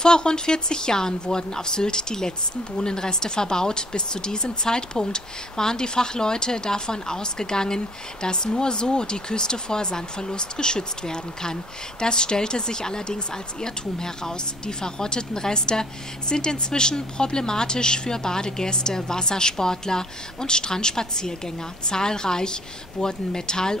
Vor rund 40 Jahren wurden auf Sylt die letzten Bohnenreste verbaut. Bis zu diesem Zeitpunkt waren die Fachleute davon ausgegangen, dass nur so die Küste vor Sandverlust geschützt werden kann. Das stellte sich allerdings als Irrtum heraus. Die verrotteten Reste sind inzwischen problematisch für Badegäste, Wassersportler und Strandspaziergänger. Zahlreich wurden Metall-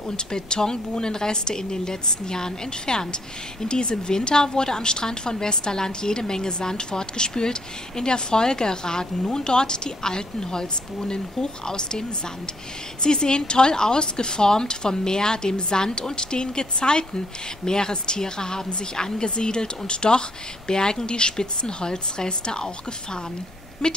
und Betonbohnenreste in den letzten Jahren entfernt. In diesem Winter wurde am Strand von Westerland jede Menge Sand fortgespült. In der Folge ragen nun dort die alten Holzbohnen hoch aus dem Sand. Sie sehen toll aus, geformt vom Meer, dem Sand und den Gezeiten. Meerestiere haben sich angesiedelt und doch bergen die spitzen Holzreste auch Gefahren. Mit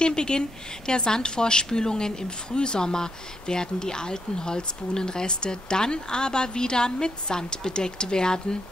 dem Beginn der Sandvorspülungen im Frühsommer werden die alten Holzbohnenreste dann aber wieder mit Sand bedeckt werden.